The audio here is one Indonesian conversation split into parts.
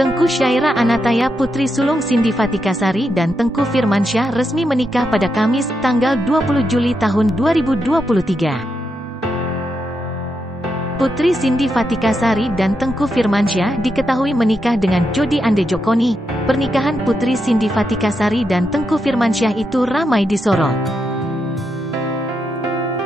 Tengku Syaira Anataya Putri Sulung Cindy Fatikasari dan Tengku Firmansyah resmi menikah pada Kamis, tanggal 20 Juli tahun 2023. Putri Cindy Fatikasari dan Tengku Firmansyah diketahui menikah dengan Jody Ande Jokoni. Pernikahan Putri Cindy Fatikasari dan Tengku Firmansyah itu ramai disorot.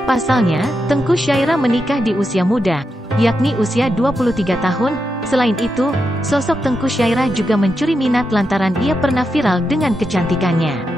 Pasalnya, Tengku Syaira menikah di usia muda, yakni usia 23 tahun, Selain itu, sosok Tengku Syairah juga mencuri minat lantaran ia pernah viral dengan kecantikannya.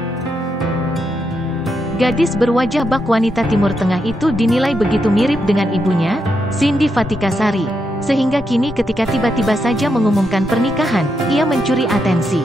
Gadis berwajah bak wanita Timur Tengah itu dinilai begitu mirip dengan ibunya, Cindy Fatikasari, sehingga kini ketika tiba-tiba saja mengumumkan pernikahan, ia mencuri atensi.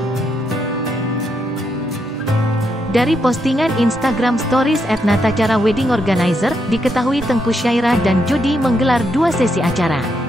Dari postingan Instagram Stories at Natacara Wedding Organizer, diketahui Tengku Syairah dan Jody menggelar dua sesi acara.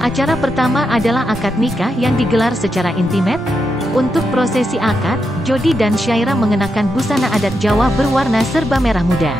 Acara pertama adalah akad nikah yang digelar secara intimate. Untuk prosesi akad, Jody dan Syaira mengenakan busana adat Jawa berwarna serba merah muda.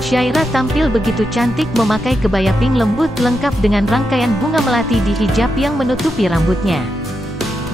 Syaira tampil begitu cantik memakai kebaya pink lembut lengkap dengan rangkaian bunga melati di hijab yang menutupi rambutnya.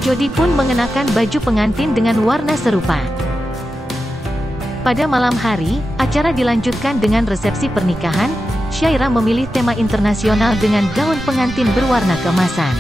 Jody pun mengenakan baju pengantin dengan warna serupa. Pada malam hari, acara dilanjutkan dengan resepsi pernikahan, Syaira memilih tema internasional dengan gaun pengantin berwarna keemasan.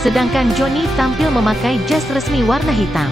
Sedangkan Johnny tampil memakai jas resmi warna hitam.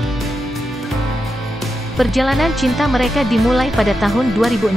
Perjalanan cinta mereka dimulai pada tahun 2016,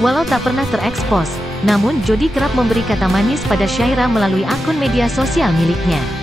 walau tak pernah terekspos. Namun Jody kerap memberi kata manis pada Syaira melalui akun media sosial miliknya.